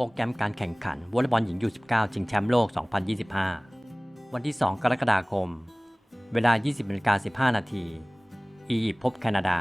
โปรแกรมการแข่งขันวอลเลย์บอลหญิงยู19ชิงแชมป์โลก 2025 วันที่ 2 กรกฎาคม เวลา 20นาฬิกา15 นาที อียิปต์พบแคนาดา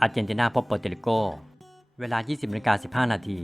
อาร์เจนตินาพบโปรตุเกโกเวลา 20นาฬิกา15 นาที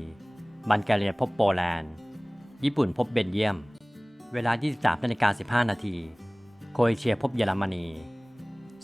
บัลแกเรียพบโปแลนด์ ญี่ปุ่นพบเบลเยียม เวลา 23นาฬิกา15 นาที โครเอเชียพบเยอรมนี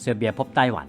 เซอร์เบียพบไต้หวัน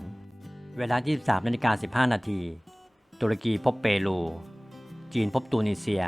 เวลา 23นาฬิกา15 นาที ตุรกีพบเปรู จีนพบตูนิเซีย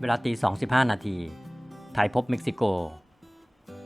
เวลาตี2 15 นาที ไทยพบเม็กซิโก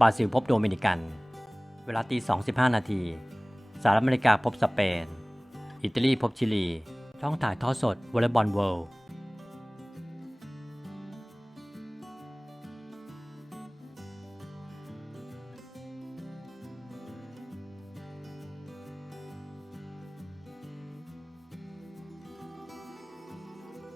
บราซิลพบโดมินิกัน เวลาตี2 15 นาทีสหรัฐอเมริกาพบสเปน อิตาลีพบชิลี ช่องถ่ายทอดสดวอลเลย์บอลเวิลด์